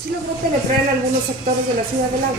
¿Sí logró penetrar en algunos sectores de la ciudad del agua?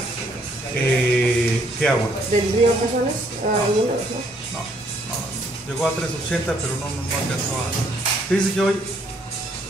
Eh, ¿Qué agua? ¿Del río Cazones? Algunos, ¿no? No, no, llegó a 380, pero no, no, no alcanzó a... Dice que hoy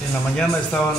en la mañana estaban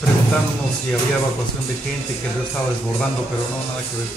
preguntándonos si había evacuación de gente, que el río estaba desbordando, pero no, nada que ver.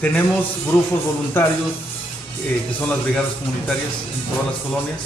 Tenemos grupos voluntarios, eh, que son las brigadas comunitarias en todas las colonias,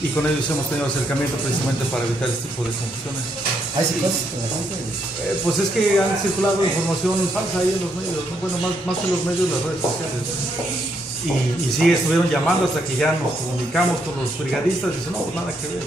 y con ellos hemos tenido acercamiento precisamente para evitar este tipo de confusiones. ¿Hay psicóticos la gente? Eh, pues es que han circulado información falsa ahí en los medios, ¿no? bueno, más, más que los medios, las redes sociales. Y, y sí, estuvieron llamando hasta que ya nos comunicamos con los brigadistas y dicen, no, pues nada que ver.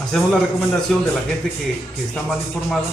Hacemos la recomendación de la gente que, que está mal informada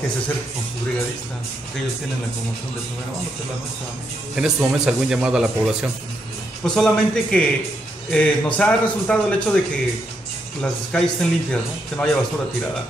que se acerque con su brigadista, que ellos tienen la información de primera mano, que la nuestra. En estos momentos, ¿algún llamado a la población? Pues solamente que eh, nos ha resultado el hecho de que las calles estén limpias, ¿no? que no haya basura tirada.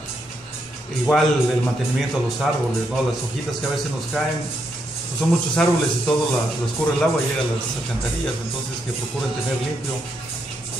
Igual el mantenimiento de los árboles, ¿no? las hojitas que a veces nos caen, pues son muchos árboles y todo la, lo el agua y llega a las alcantarillas, entonces que procuren tener limpio.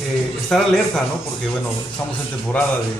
Eh, estar alerta, ¿no? porque bueno, estamos en temporada de,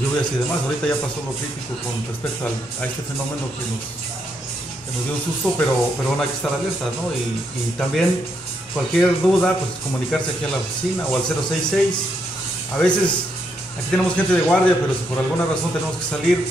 lluvias y demás. Ahorita ya pasó lo crítico con respecto al, a este fenómeno que nos, dio un susto, pero, pero aún hay que estar alerta, ¿no? Y, y también cualquier duda, pues comunicarse aquí a la oficina o al 066. A veces aquí tenemos gente de guardia, pero si por alguna razón tenemos que salir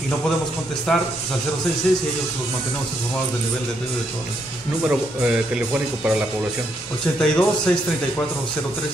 y no podemos contestar, pues al 066 y ellos los mantenemos informados del nivel de río de todas. Número eh, telefónico para la población. 82 634 03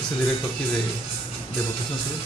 es el directo aquí de, de Protección Civil.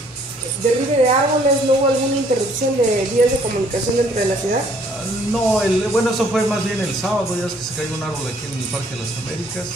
¿Derribe de árboles? ¿No hubo alguna interrupción de vías de comunicación dentro de la ciudad? Ah, No, el, bueno, eso fue más bien el sábado, ya es que se cayó un árbol aquí en el Parque de las Américas.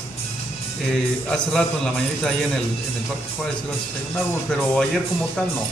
Eh, hace rato en la mañanita ahí en el, en el Parque Juárez cayó un árbol, pero ayer como tal no.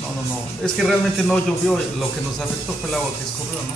No, no, no. Es que realmente no llovió, lo que nos afectó fue el agua que escurrió, ¿no?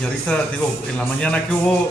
Y ahorita, digo, en la mañana que hubo,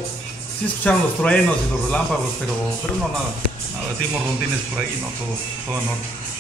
sí escucharon los truenos y los relámpagos, pero, pero no nada. Nada, dimos rondines por ahí, no, todo, todo en orden.